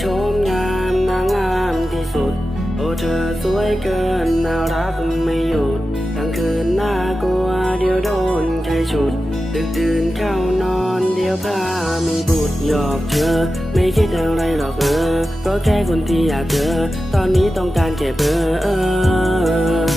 ชมงามนางงามที่สุด โอ้เธอสวยเกินน่ารักไม่หยุดทั้งคืนน่ากลัวเดี๋ยวโดนใครฉุด ดึกดื่นเข้านอนเดี๋ยวพามีบุตรหยอกเธอ ไม่คิดอะไรหรอกเออ ก็แค่คนที่อยากเจอ ตอนนี้ต้องการแค่เบอร์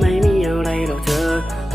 ไม่มีอะไรหรอกเธอ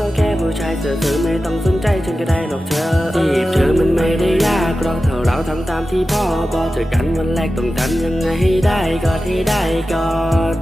ก็แค่ผู้ชายเจอเธอไม่ต้องสนใจฉันก็ได้หรอกเธอจีบเธอมันไม่ได้ยากหรอกเท่าเราทำตามที่พ่อบอกเจอกันวันแรกต้องทำยังไงให้ได้ก็ให้ได้ก็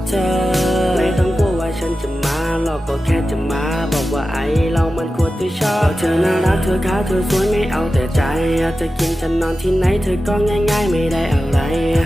เธอ ไม่ต้องกลัวว่าฉันจะมาหรอกก็แค่จะมาบอกว่าไอเรามันควรที่ชอบเธอน่ารักเธอขาวเธอสวยไม่เอาแต่ใจอาจจะกินจะนอนที่ไหนเธอก็ง่าย ๆ ไม่ได้อะไร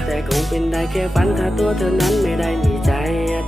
แต่คงเป็นได้แค่ฝันถ้าตัวเธอนั้นไม่ได้มีใจ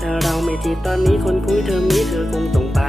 ถ้าเรา ไม่ทีตอนนี้คนคุยเธอมีเธอคงต้องไป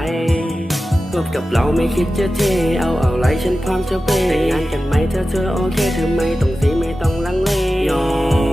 คบกับเราไม่คิดจะเท เอาเอาไรฉันพร้อมจะเปย์แต่งงานกันไหมเธอเธอโอเคเธอไม่ต้องสีไม่ต้องลังเลยอ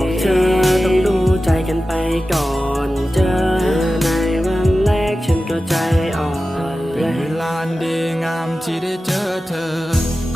มเธอต้องดูใจกันไปก่อนเจอในวันแรกฉันก็ใจอ่อนเลเป็นยเวลานดีงามที่ได้เจอเธอ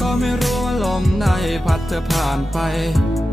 ก็ไม่รู้ว่าลมใดพัดเธอผ่านไป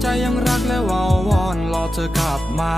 ใจยังรักและวาว อนรอเธอกลับมา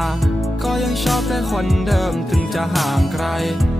ก็ยังชอบแต่คนเดิมถึงจะห่างไกล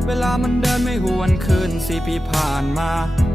เวลามันเดินไม่หวนคืนสี่ปีผ่านมา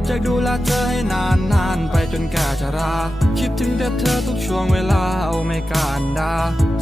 จะดูแลเธอให้นานนานไปจนแก่ชรา คิดถึงแต่เธอทุกช่วงเวลาเอาไม่การดา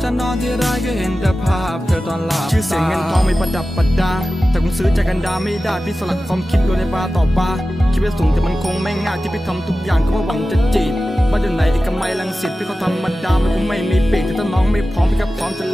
จะนอนที่ไรก็เห็นแต่ภาพเธอตอนหลับชื่อเสียงเงินทองไม่ประดับประดา แต่คงซื้อใจกันดาไม่ได้พี่สลักความคิดลงในบาต่อบาคิดว่าสูงแต่มันคงไม่ง่ายที่พี่ทำทุกอย่างก็เพราะหวังจะจีบบ้านอยู่ไหนเอกมัยลังสิตพี่เขาธรรมดามันคงไม่มีปีกแต่ถ้าน้องไม่พร้อมพี่ก็พร้อมจะ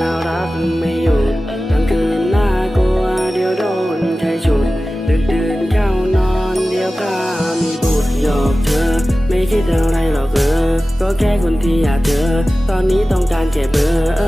นน่ารักไม่หยุดกลางคืนน่ากลัวเดี๋ยวโดนใครฉุดดึกดื่นเข้านอนเดี๋ยวพามีบุตรหยอกเธอ ไม่คิดอะไรหรอกเออ ก็แค่คนที่อยากเจอ ตอนนี้ต้องการแค่เบอร์เอ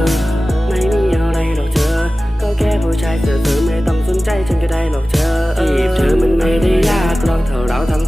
อ ไม่มีอะไรหรอกเธอ ก็แค่ผู้ชายเสือเธอไม่ต้อง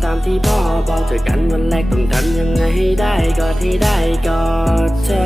ตามที่พ่อบอกเจอกันวันแรกต้องทำยังไงให้ได้ก็ให้ได้ก็เธอ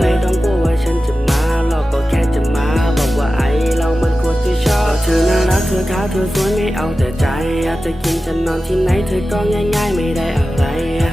ไม่ต้องกลัวว่าฉันจะมาหรอกก็แค่จะมา บอกว่าไอเรามันควรที่ชอบเธอน่ารักเธอขาวเธอสวยไม่เอาแต่ใจอาจจะกินจะนอนที่ไหนเธอก็ง่าย ๆ ไม่ได้อะไร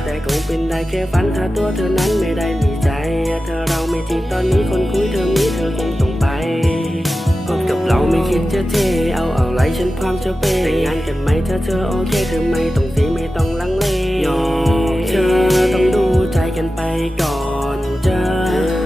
แต่คงเป็นได้แค่ฝันถ้าตัวเธอนั้นไม่ได้มีใจถ้าเราไม่ทีตอนนี้คนคุยเธอมีเธอคง คิดจะเทเอาเอาไรฉันพร้อมจะเปย์แต่งงานกันไหมถ้าเธอโอเคเธอไม่ต้องสีไม่ต้องลังเลยอกเธอต้องดูใจกันไปก่อนเจอ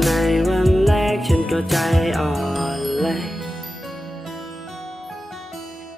ในวันแรกฉันก็ใจอ่อนเลย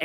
เอ